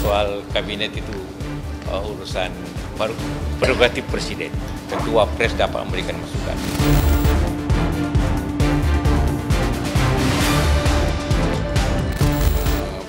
soal kabinet itu uh, urusan prerogatif presiden. Ketua pres dapat memberikan masukan.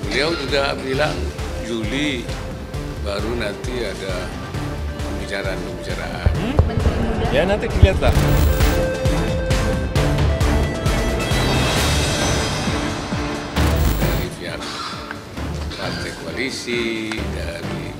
Beliau juga bilang Juli baru nanti ada pembicaraan-pembicaraan. Hmm? Ya nanti kelihatan. Koalisi, dari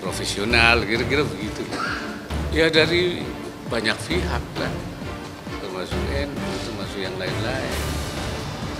profesional, kira-kira begitu. Ya dari banyak pihak kan, termasuk NU, termasuk yang lain-lain.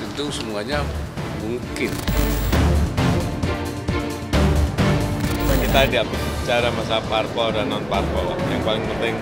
Tentu semuanya mungkin. Kita tidak bicara masalah parpol dan non parpol. Yang paling penting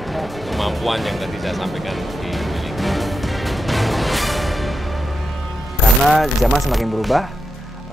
kemampuan yang tadi saya sampaikan dimiliki. Karena zaman semakin berubah,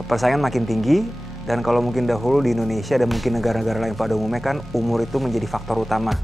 persaingan makin tinggi, dan kalau mungkin dahulu di Indonesia dan mungkin negara-negara lain pada umumnya kan umur itu menjadi faktor utama.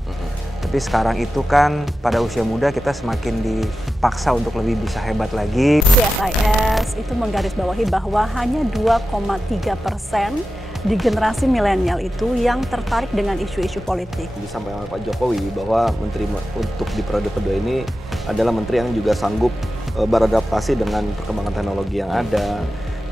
Tapi sekarang itu kan pada usia muda kita semakin dipaksa untuk lebih bisa hebat lagi. CSIS itu menggarisbawahi bahwa hanya 2,3 persen di generasi milenial itu yang tertarik dengan isu-isu politik. Disampaikan oleh Pak Jokowi bahwa menteri untuk di periode kedua ini adalah menteri yang juga sanggup uh, beradaptasi dengan perkembangan teknologi yang ada,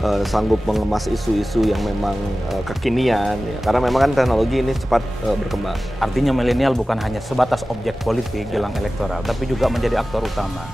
uh, sanggup mengemas isu-isu yang memang uh, kekinian, ya. karena memang kan teknologi ini cepat uh, berkembang. Artinya milenial bukan hanya sebatas objek politik jelang elektoral, tapi juga menjadi aktor utama.